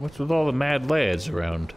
What's with all the mad lads around?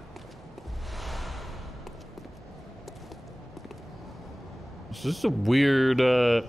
This is a weird, uh...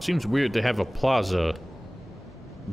Seems weird to have a plaza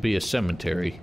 be a cemetery.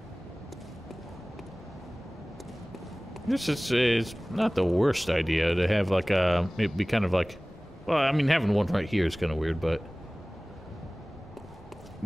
This is not the worst idea to have like a, it'd be kind of like, well, I mean, having one right here is kind of weird, but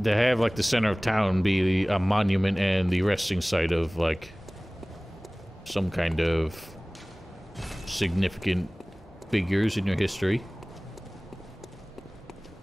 to have like the center of town be a monument and the resting site of like some kind of significant figures in your history.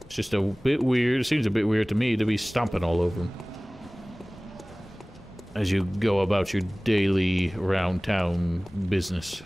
It's just a bit weird. It seems a bit weird to me to be stomping all over them. As you go about your daily round town business.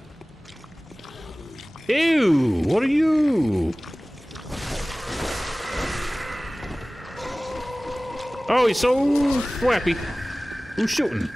Ew! What are you? Oh, he's so flappy. Who's shooting?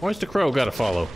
Why's the crow gotta follow?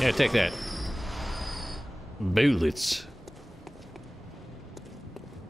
Yeah, take that. Bullets.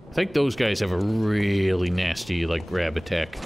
I think those guys have a really nasty, like, grab attack.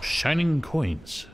Shining coins.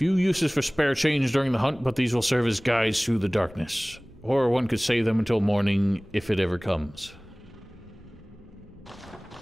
Few uses for spare change during the hunt, but these will serve as guides through the darkness. Or one could save them until morning, if it ever comes.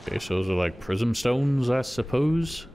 Okay, so those are like prism stones, I suppose?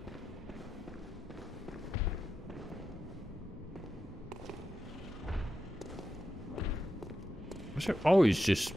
Is there always just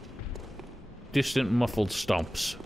distant muffled stomps?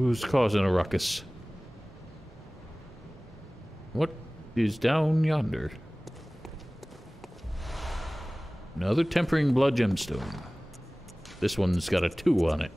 Who's causing a ruckus? What is down yonder? Another tempering blood gemstone. This one's got a two on it.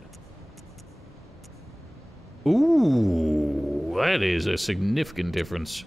Ooh, that is a significant difference.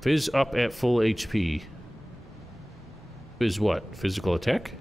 Fizz up at full HP. Fizz what? Physical attack?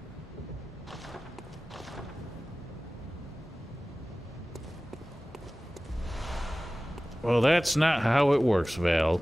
Well, that's not how it works, Val.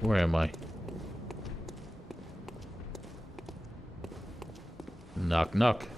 Where am I? Knock, knock.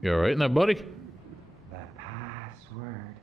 You alright in there, buddy? The password.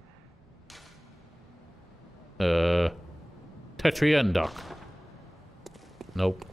Uh, Tetriendoc. Nope.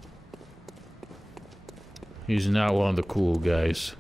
He's not one of the cool guys.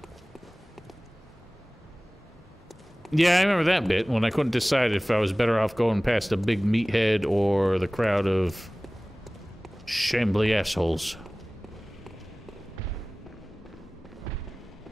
Yeah, I remember that bit when I couldn't decide if I was better off going past a big meathead or the crowd of shambly assholes.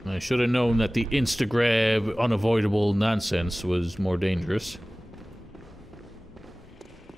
I should have known that the Instagrab unavoidable nonsense was more dangerous.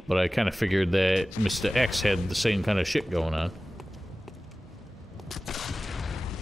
But I kind of figured that Mr. X had the same kind of shit going on.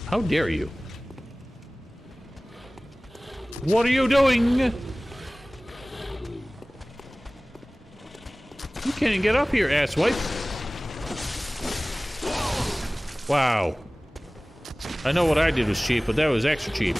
How dare you? What are you doing? You can't get up here, asswipe. Wow. I know what I did was cheap, but that was extra cheap.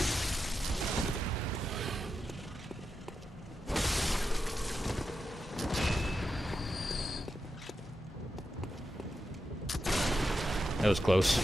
That was close.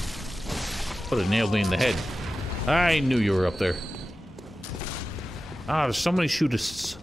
Would have nailed me in the head. I knew you were up there. Ah, there's so many shooters.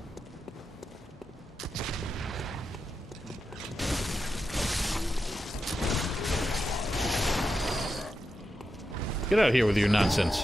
Get out of here with your nonsense.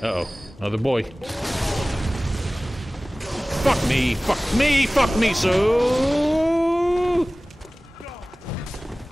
Uh-oh. Another boy. Fuck me! Fuck me! Fuck me so!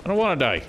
I don't want to die.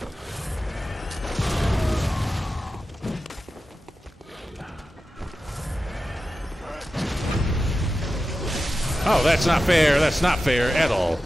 Oh, that's not fair. That's not fair at all.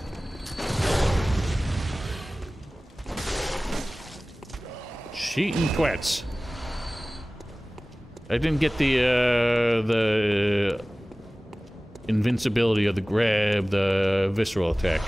Cheating twats. I didn't get the, uh, the invincibility of the grab, the visceral attack.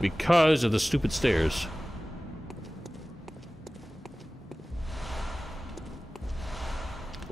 Because of the stupid stairs.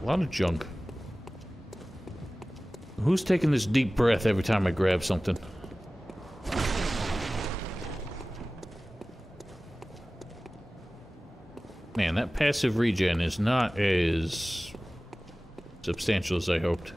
A lot of junk. Who's taking this deep breath every time I grab something? Man, that passive regen is not as substantial as I hoped.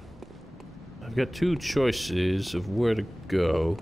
I've got two choices of where to go.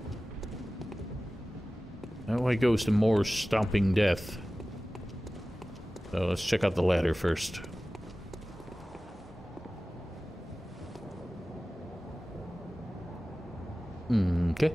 That way goes to more stomping death. So let's check out the ladder first. Okay.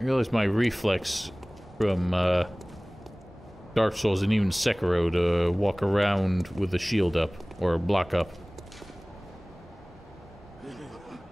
I realize my reflex from uh, Dark Souls and even Sekiro to walk around with a shield up or a block up.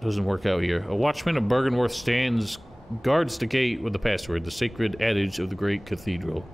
Doesn't work out here. A watchman of Byrgenwerth stands guards the gate with the password, the sacred adage of the great cathedral.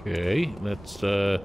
Okay, let's uh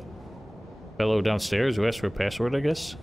fellow downstairs who asked for a password, I guess.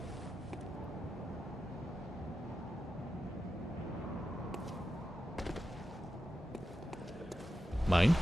Mine.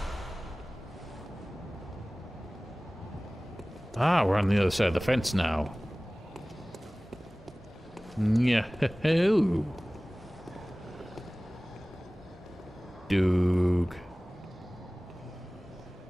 Ah, we're on the other side of the fence now. Yeah. Doog.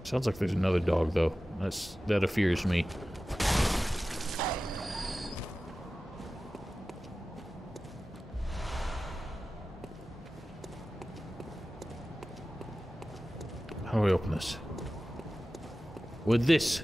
Sounds like there's another dog, though. That's that fears me. We open this? With this.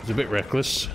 It's a bit reckless.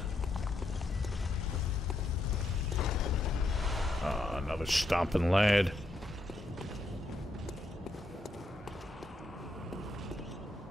Ah, another stomping lad.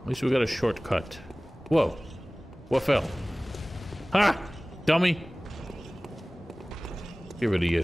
At least we got a shortcut. Whoa. What fell? Ha! Dummy! Get rid of you.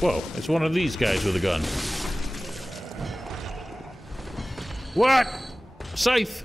Whoa, it's one of these guys with a gun. What? Scythe!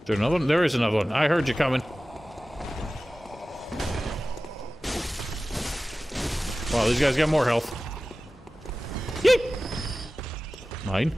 Is there another one? There is another one. I heard you coming. Wow, these guys got more health. Yeet! Mine.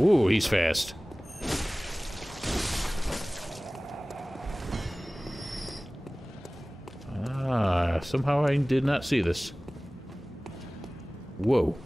Ooh, he's fast. Ah, somehow I did not see this. Whoa.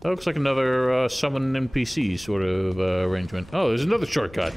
That looks like another uh, summon NPC sort of uh, arrangement. Oh, there's another shortcut.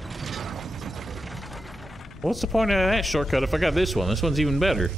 What's the point of that shortcut if I got this one? This one's even better.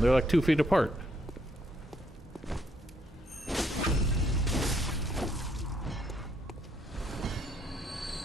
They're like two feet apart.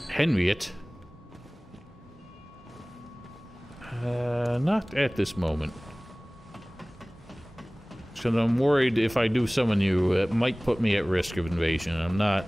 Henriett? Uh, not at this moment. Because I'm worried if I do summon you, it might put me at risk of invasion. I'm not...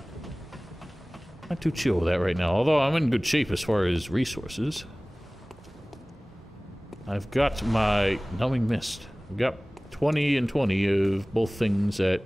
Not too chill with that right now. Although I'm in good shape as far as resources. I've got my Numbing Mist. I've got 20 and 20 of both things that...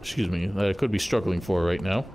Excuse me, that I could be struggling for right now.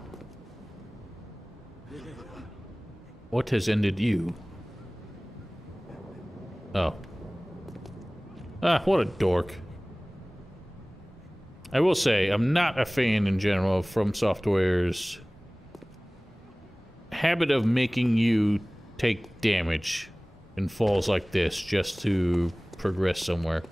What has ended you? Oh. Ah, what a dork. I will say, I'm not a fan in general of From Software's habit of making you take damage in falls like this just to progress somewhere.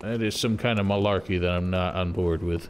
That is some kind of malarkey that I'm not on board with.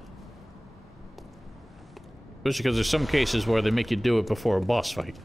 Especially because there's some cases where they make you do it before a boss fight.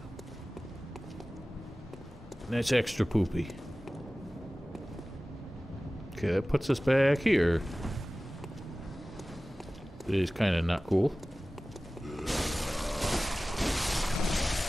That's extra poopy. Okay, that puts us back here. It is kind of not cool.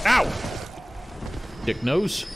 Ow! Dick nose.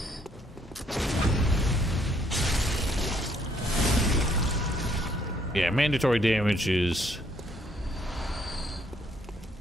Yeah, mandatory damage is...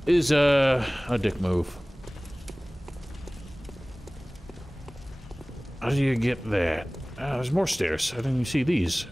is uh, a dick move. How do you get that? Ah, there's more stairs. I didn't even see these.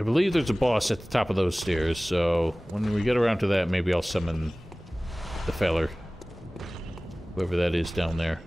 I believe there's a boss at the top of those stairs, so when we get around to that, maybe I'll summon the feller. Whoever that is down there.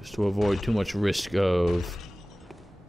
Just to avoid too much risk of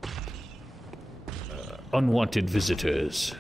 uh, unwanted visitors.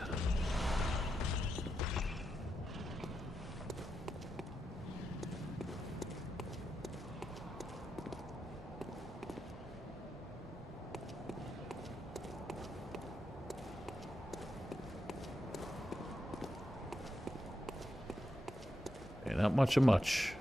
not much of much.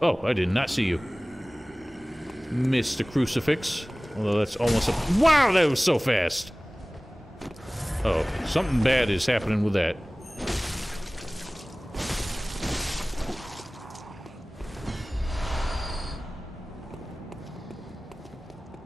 Oh, I did not see you. Missed Mr. Crucifix. Although that's almost a... Wow, that was so fast! oh, something bad is happening with that.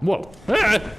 Whoa. Ah!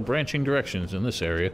Branching directions in this area.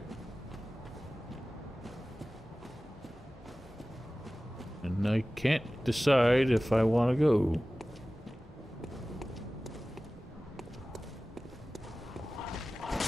And I can't decide if I want to go.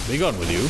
Be gone with you.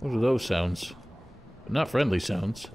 What are those sounds? Not friendly sounds.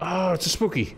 Ah, it's a spooky.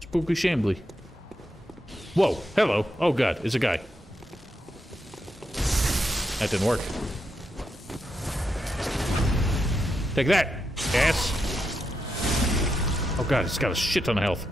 Spooky shambly. Whoa, hello. Oh god, it's a guy. That didn't work. Take that, ass. Oh god, it's got a shit ton of health.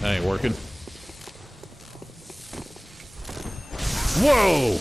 That ain't working. Whoa!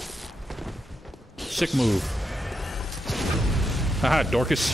Sick move. Haha, Dorcas.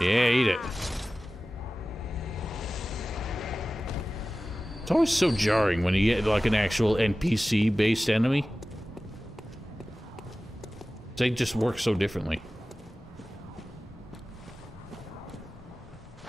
Yeah, eat it. It's always so jarring when you get like an actual NPC-based enemy. They just work so differently.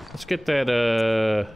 Let's get that, uh...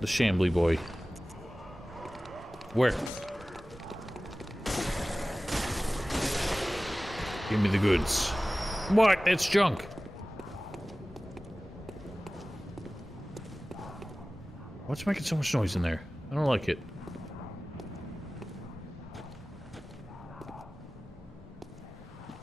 The Shambly boy. Where? Give me the goods. What? It's junk. What's making so much noise in there? I don't like it.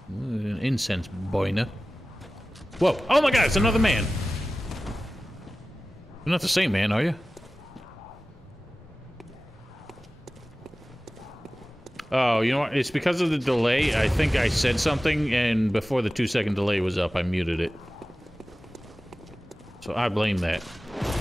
An incense boina. Whoa! Oh my god, it's another man! You're not the same man, are you? Oh, you know what? It's because of the delay. I think I said something, and before the two second delay was up, I muted it. So I blame that.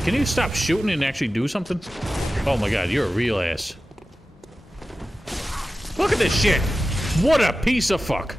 Can you stop shooting and actually do something? Oh my god, you're a real ass. Look at this shit! What a piece of fuck!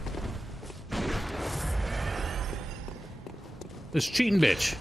This cheating bitch.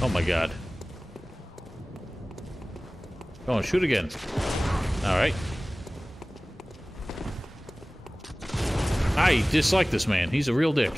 Oh my god. Go on, shoot again. Alright. I dislike this man. He's a real dick.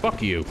Fuck you.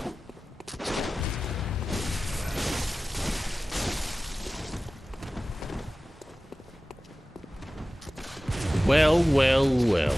Well, well, well.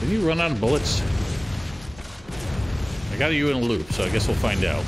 Did you run out of bullets? I got you in a loop, so I guess we'll find out.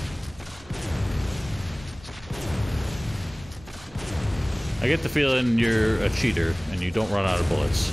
I get the feeling you're a cheater and you don't run out of bullets.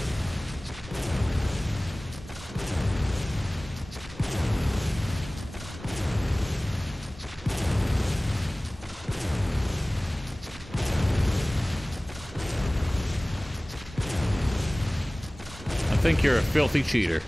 I think you're a filthy cheater.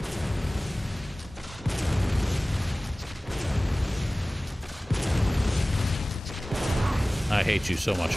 I hate you so much.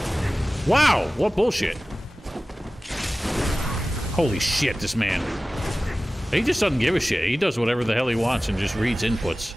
Wow, what bullshit. Holy shit, this man. He just doesn't give a shit. He does whatever the hell he wants and just reads inputs.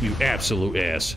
You absolute ass.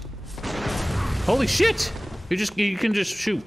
Holy shit! You just you can just shoot.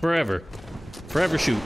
Forever. Forever shoot.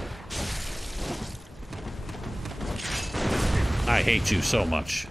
I hate you so much.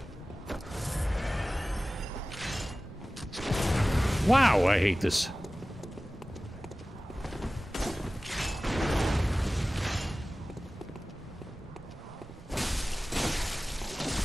Wow, I hate this.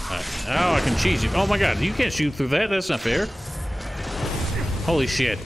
Uh, oh, I can cheese you. Oh my god, you can't shoot through that. That's not fair. Holy shit.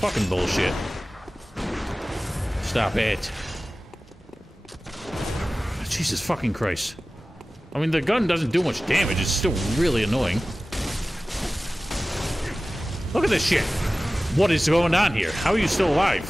Fucking bullshit. Stop it. Jesus fucking Christ. I mean, the gun doesn't do much damage. It's still really annoying. Look at this shit. What is going on here? How are you still alive?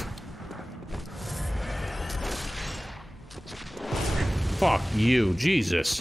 Fuck you, Jesus.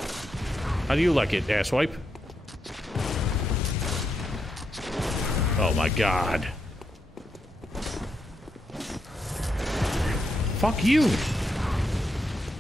How do you like it, asswipe? Oh my god. Fuck you.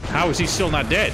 How is he still not dead?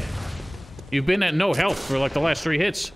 You've been at no health for like the last three hits.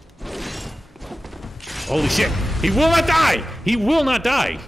Holy shit. He will not die! He will not die!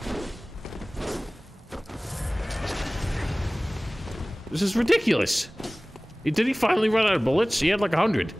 This is ridiculous. Did he finally run out of bullets? He had like a hundred.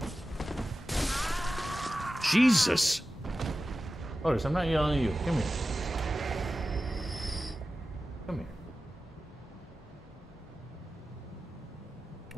Jesus. Otis, I'm not yelling at you. Come here.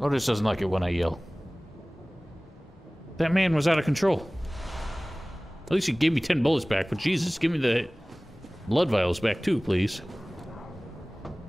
Otis doesn't like it when I yell. That man was out of control. At least he gave me 10 bullets back, but Jesus, give me the blood vials back too, please.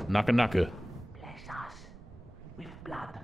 Naka naka. Bless us with blood.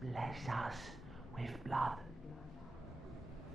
Bless us with blood.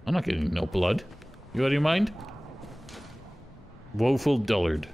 I'm not getting no blood. You out of your mind? Woeful dullard.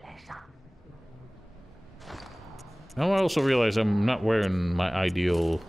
Bless us. Now I also realize I'm not wearing my ideal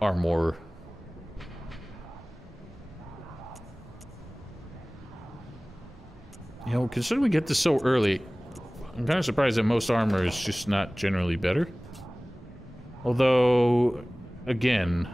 armor. You know, considering we get this so early, I'm kind of surprised that most armor is just not generally better. Although, again,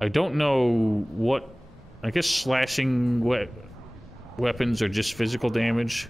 I don't know what... I guess slashing we weapons are just physical damage.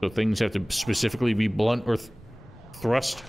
So things have to specifically be blunt or th thrust.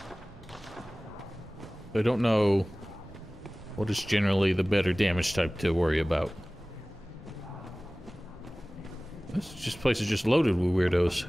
I don't know what is generally the better damage type to worry about. This just place is just loaded with weirdos.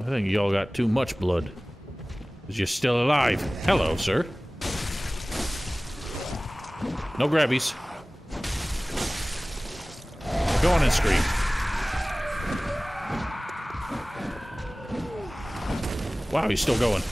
I think y'all got too much blood. Cause you're still alive. Hello, sir. No grabbies. Go on and scream. Wow, he's still going.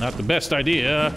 Not the best idea.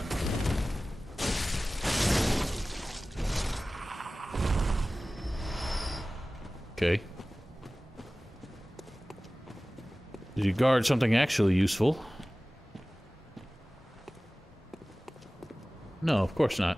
Okay. Did you guard something actually useful? No, of course not.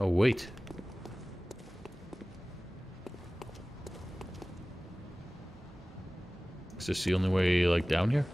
Oh, wait. Is this the only way, like, down here?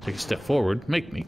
Take a step forward, make me.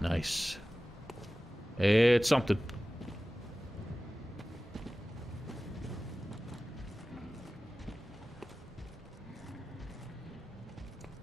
Nice. It's something.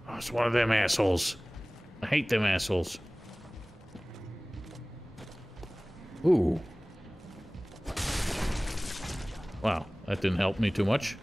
Oh, it's one of them assholes. I hate them assholes. Ooh. Wow, that didn't help me too much.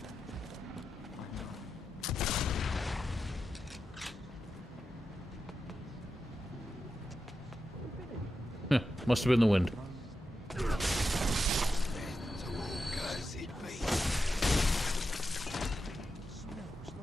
Huh, must have been the wind.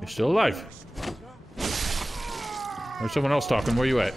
You're still alive. There's someone else talking. Where you at?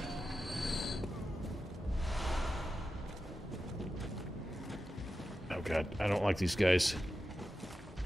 Oh god, I don't like these guys.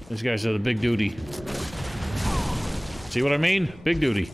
These guys are the big duty. See what I mean? Big duty.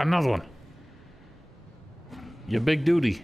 Oh god, another one. Your big duty.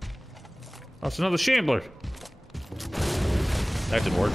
Oh, That's another shambler. That didn't work.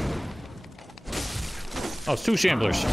Oh, it's two shamblers.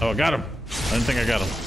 Oh, I got him. I didn't think I got him.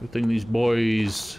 Good thing these boys...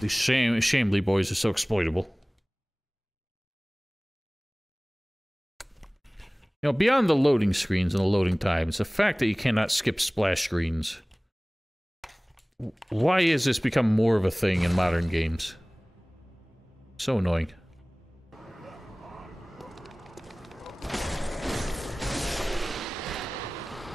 These sham Shambly boys are so exploitable. You know, beyond the loading screens and the loading times, the fact that you cannot skip splash screens. Why is this become more of a thing in modern games? So annoying.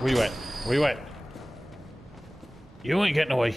Where you at? Where you at? You ain't getting away.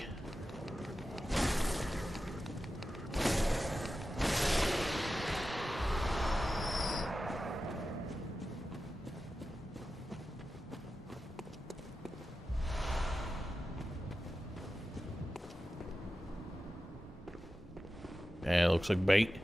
Yeah, looks like bait.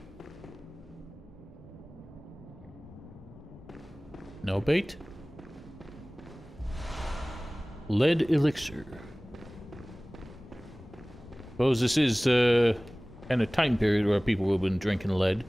No bait? Lead elixir. Suppose this is uh, kind of time period where people have been drinking lead.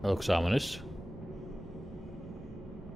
That looks ominous.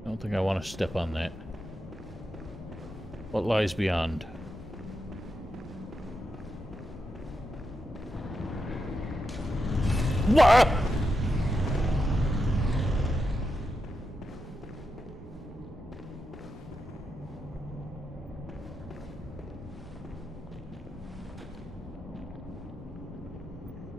I don't think I want to step on that. What lies beyond? What?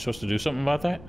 Supposed to do something about that?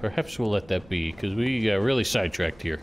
Perhaps we'll let that be, because we got really sidetracked here.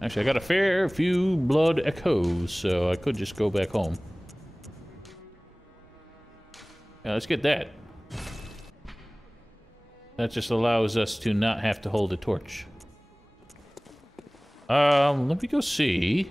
Actually, I got a fair few blood echoes, so I could just go back home. Yeah, let's get that. That just allows us to not have to hold a torch. Um, let me go see.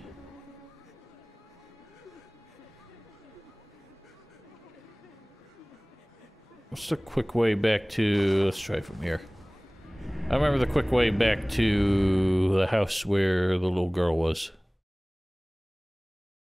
What's the quick way back to... Let's try from here. I remember the quick way back to the house where the little girl was.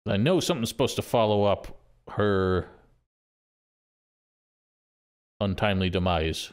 I know something's supposed to follow up her untimely demise.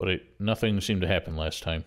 But it, nothing seemed to happen last time.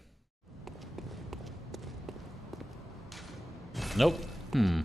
Nope. Hmm.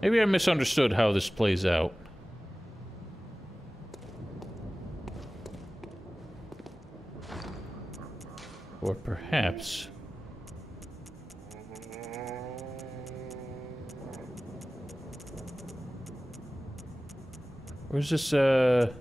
Maybe I misunderstood how this plays out. Or perhaps... Where's this, uh...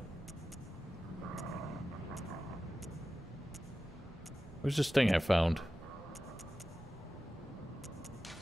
Where's this thing I found?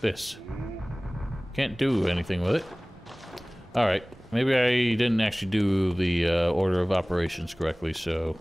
This. Can't do anything with it. Alright. Maybe I didn't actually do the uh, order of operations correctly, so...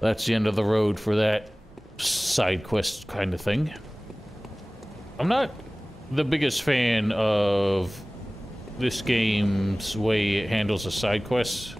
That's the end of the road for that side quest kind of thing. I'm not the biggest fan of this game's way it handles the side quests.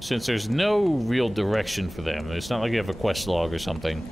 Since there's no real direction for them, it's not like you have a quest log or something.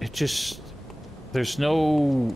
It just... There's no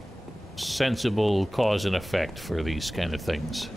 sensible cause and effect for these kind of things.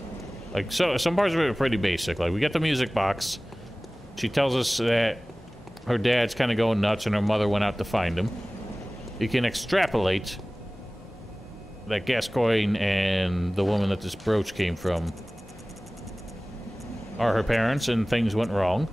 Like, so some parts of it are pretty basic. Like, we get the music box. She tells us that her dad's kind of going nuts and her mother went out to find him. You can extrapolate that Gascoigne and the woman that this brooch came from are her parents and things went wrong.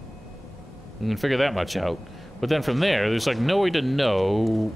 You can figure that much out. But then from there, there's like no way to know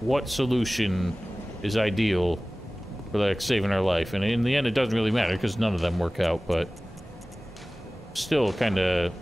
what solution is ideal for like saving our life. And in the end, it doesn't really matter because none of them work out, but still kind of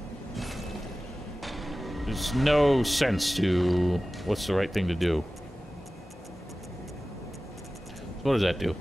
there's no sense to what's the right thing to do. So what does that do?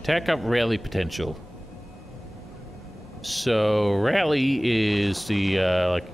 Attack up rally potential. So rally is the uh, like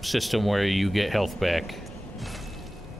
system where you get health back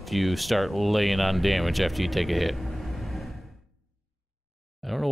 if you start laying on damage after you take a hit.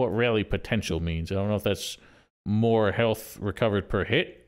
What rally potential means. I don't know if that's more health recovered per hit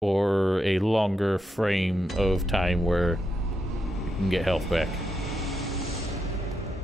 or a longer frame of time where you can get health back.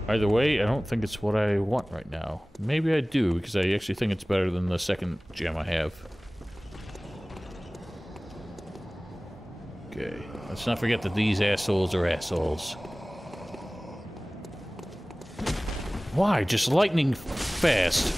Either way, I don't think it's what I want right now. Maybe I do, because I actually think it's better than the second gem I have. Okay, let's not forget that these assholes are assholes. Why? Just lightning fast.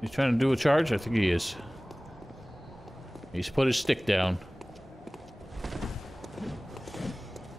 He's trying to do a charge? I think he is. He's put his stick down.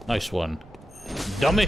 Nice one. Dummy!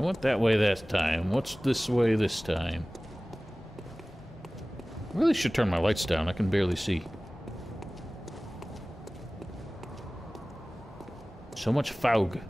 I went that way that time. What's this way this time? I really should turn my lights down. I can barely see. So much fog.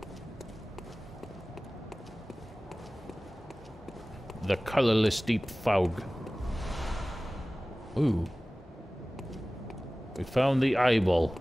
The colorless deep fog. Ooh. We found the eyeball.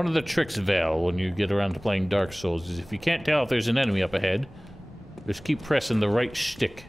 One of the tricks, Val, when you get around to playing Dark Souls, is if you can't tell if there's an enemy up ahead, just keep pressing the right stick.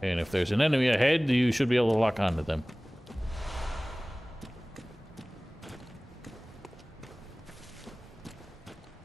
And if there's an enemy ahead, you should be able to lock onto them.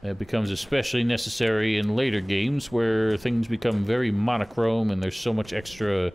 It becomes especially necessary in later games where things become very monochrome and there's so much extra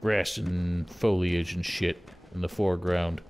grass and foliage and shit in the foreground.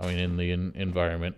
I mean, in the in environment.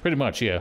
Pretty much, yeah.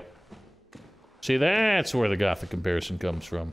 See, that's where the Gothic comparison comes from.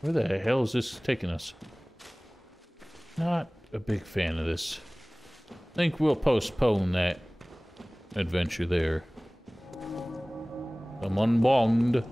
Where the hell is this taking us? Not a big fan of this. I think we'll postpone that adventure there. I'm unbonged.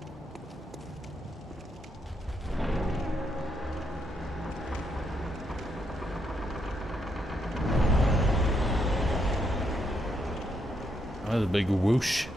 That's a big whoosh.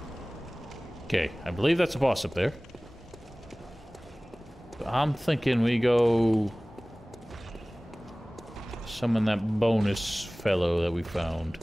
Okay, I believe that's a boss up there. But I'm thinking we go summon that bonus fellow that we found.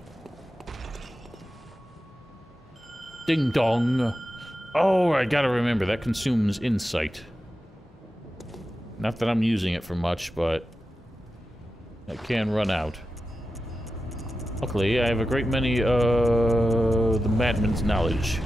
Ding dong. Oh, I gotta remember, that consumes insight. Not that I'm using it for much, but it can run out. Luckily, I have a great many, uh, the madman's knowledge.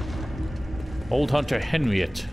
Old Hunter Henriett.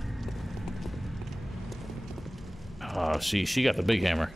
Ah, oh, see, she got the big hammer.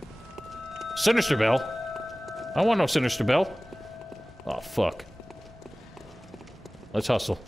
Sinister Bell! I want no Sinister Bell. Oh, fuck. Let's hustle.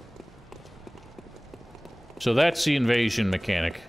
So that's the invasion mechanic.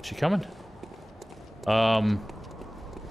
Is she coming? Um,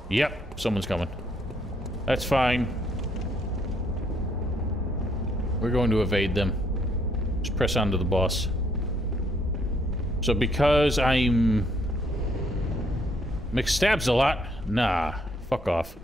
yep, someone's coming. That's fine. We're going to evade them. Just press on to the boss. So because I'm... McStabs a lot? Nah. Fuck off.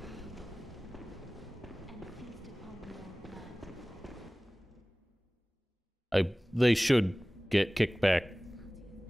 I they should get kicked back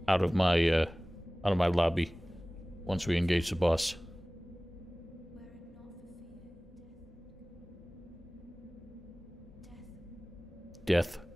out of my uh, out of my lobby once we engage the boss. Death.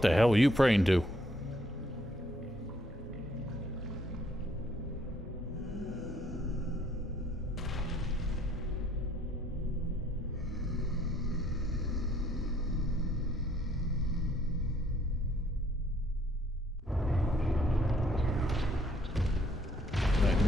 What the hell are you praying to?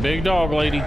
Big dog lady.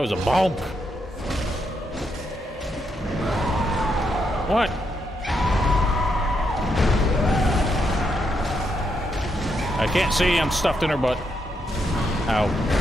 That was a bonk. What? I can't see, I'm stuffed in her butt. Ow.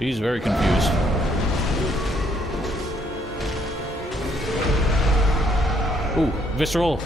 She's very confused. Ooh, visceral.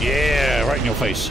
Yeah, right in your face.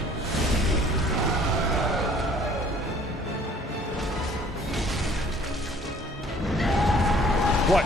What?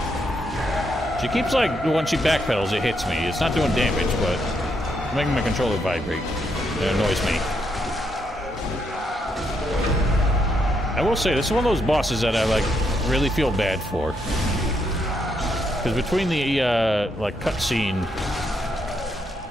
She keeps like, when she backpedals, it hits me. It's not doing damage, but making my controller vibrate. It annoys me. Will say, this is one of those bosses that I, like, really feel bad for. Because between the, uh, like, cutscene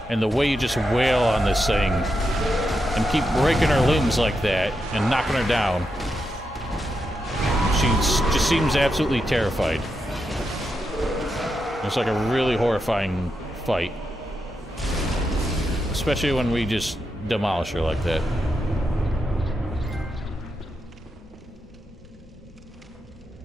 and the way you just wail on this thing and keep breaking her limbs like that and knocking her down, she just seems absolutely terrified. It's like a really horrifying fight. Especially when we just demolish her like that.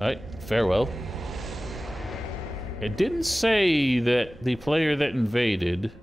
Alright, farewell. It didn't say that the player that invaded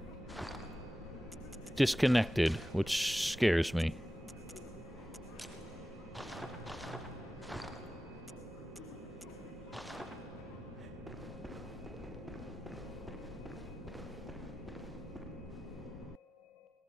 disconnected, which scares me.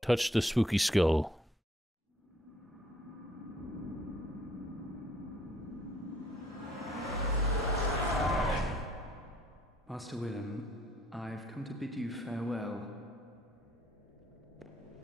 Touch the spooky skull. Master Willem, I've come to bid you farewell.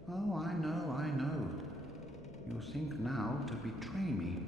Oh, I know, I know. You think now to betray me.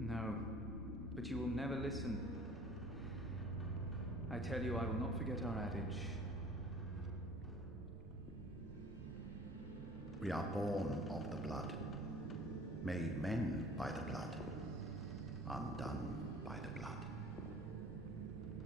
No, but you will never listen. I tell you, I will not forget our adage. We are born of the blood, made men by the blood, undone by the blood.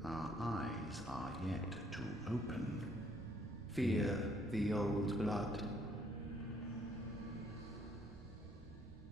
Our eyes are yet to open. Fear the old blood.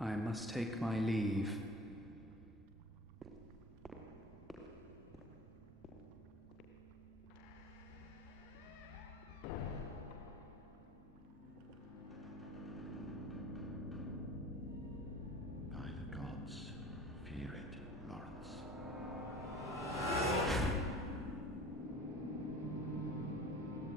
I must take my leave.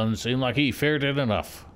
Doesn't seem like he feared it enough.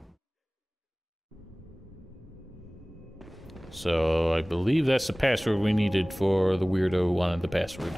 So I believe that's the password we needed for the weirdo wanted the password.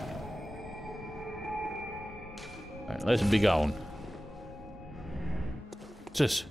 Alright, let's be going. What's this?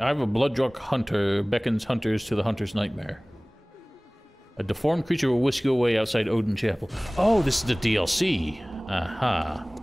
I have a blood drunk hunter beckons hunters to the hunter's nightmare. A deformed creature will whisk you away outside Oedon Chapel. Oh, this is the DLC. Aha.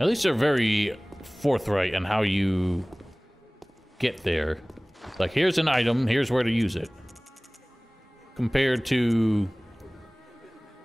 At least they're very forthright in how you get there. Like, here's an item, here's where to use it. Compared to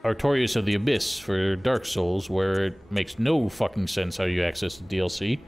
Artorias of the Abyss for Dark Souls, where it makes no fucking sense how you access the DLC.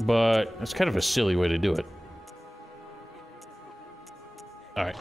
But it's kind of a silly way to do it. Alright.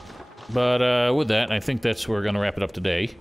But uh, with that, I think that's where we're going to wrap it up today.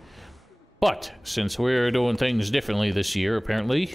But, since we're doing things differently this year, apparently,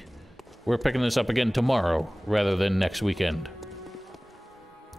we're picking this up again tomorrow, rather than next weekend.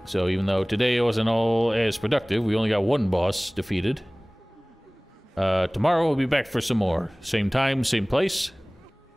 So even though today wasn't all as productive, we only got one boss defeated. Uh, tomorrow we'll be back for some more. Same time, same place.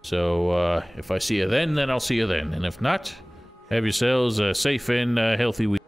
So, uh, if I see you then, then I'll see you then. And if not, have yourselves a safe and uh, healthy week.